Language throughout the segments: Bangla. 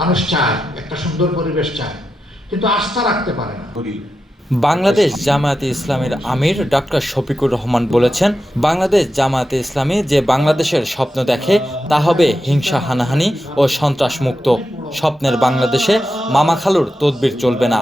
মানুষ চায় একটা সুন্দর পরিবেশ চায় কিন্তু আস্থা রাখতে পারে না। বাংলাদেশ জামায়াতে ইসলামের আমির ডক্টর শফিকুর রহমান বলেছেন বাংলাদেশ জামায়াতে ইসলামী যে বাংলাদেশের স্বপ্ন দেখে তা হবে হিংসা হানাহানি ও সন্ত্রাস মুক্ত স্বপ্নের বাংলাদেশে মামা খালুর তদবির চলবে না।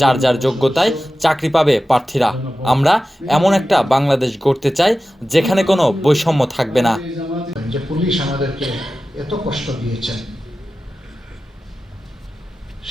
যার যার যোগ্যতায় চাকরি পাবে প্রার্থীরা। আমরা এমন একটা বাংলাদেশ গড়তে চাই যেখানে কোনো বৈষম্য থাকবে না। যে পুলিশ আমাদেরকে এত কষ্ট দিয়েছেন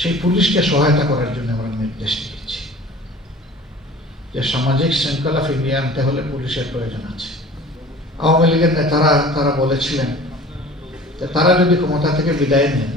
সেই পুলিশকে সহায়তা করার জন্য আমরা নির্দেশ দিয়েছি যে সামাজিক শৃঙ্খলা ফিরিয়ে আনতে হলে পুলিশের প্রয়োজন আছে। আওয়ামী লীগের নেতারা, তারা বলেছিলেন যে তারা যদি ক্ষমতা থেকে বিদায় নেন,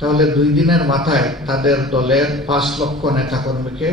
তাহলে দুই দিনের মাথায় তাদের দলের পাঁচ লক্ষ নেতাকর্মীকে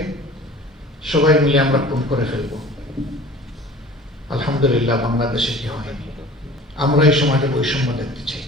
সবাই মিলে আমরা খুন করে ফেলব। আলহামদুলিল্লাহ বাংলাদেশে কি হয়নি আমরা এই সমাজে বৈষম্য দেখতে চাই।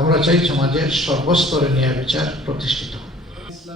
আমরা চাই সমাজের সর্বস্তরে ন্যায় বিচার প্রতিষ্ঠিত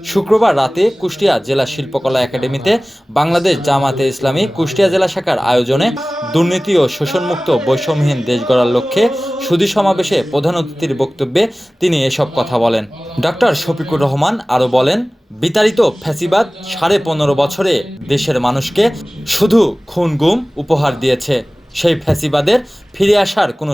শুক্রবার রাতে কুষ্টিয়া জেলা শিল্পকলা একাডেমিতে বাংলাদেশ জামাতে ইসলামী কুষ্টিয়া জেলা শাখার আয়োজনে দুর্নীতি ও শোষণমুক্ত বৈষম্যহীন দেশ গড়ার লক্ষ্যে সুধী সমাবেশে প্রধান অতিথির বক্তব্যে তিনি এসব কথা বলেন। ডক্টর শফিকুর রহমান আরও বলেন, বিতাড়িত ফ্যাসিবাদ সাড়ে পনেরো বছরে দেশের মানুষকে শুধু খুন, গুম, উপহার দিয়েছে। সেই ফ্যাসিবাদের ফিরে আসার কোনো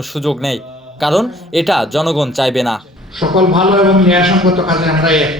সুযোগ নেই। কারণ এটা জনগণ চাইবে না। সকল ভালো এবং ন্যায়সঙ্গত কাজে আমরা এক।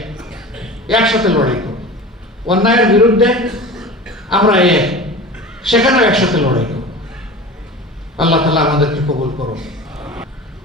একসাথে লড়াই করব। অন্যায়ের বিরুদ্ধে আমরা এক। সেখানেও একসাথে লড়াই করব। আল্লাহ তালা আমাদেরকে কবুল করুন।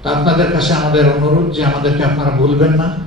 তা আপনাদের কাছে আমাদের অনুরোধ যে আমাদেরকে আপনারা ভুলবেন না।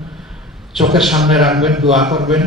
চোখের সামনে রাখবেন দোয়া করবেন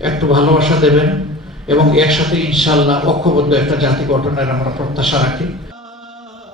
একটু ভালোবাসা দেবেন এবং একসাথে ইনশাল্লাহ ঐক্যবদ্ধ একটা জাতি গঠনের আমরা প্রত্যাশা রাখি।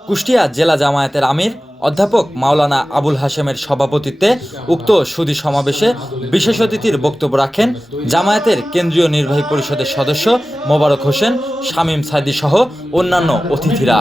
কুষ্টিয়া জেলা জামায়াতের আমির অধ্যাপক মাওলানা আবুল হাশেমের সভাপতিত্বে উক্ত সুদী সমাবেশে বিশেষ অতিথির বক্তব্য রাখেন জামায়াতের কেন্দ্রীয় নির্বাহী পরিষদের সদস্য মোবারক হোসেন, শামীম সাইদি সহ অন্যান্য অতিথিরা।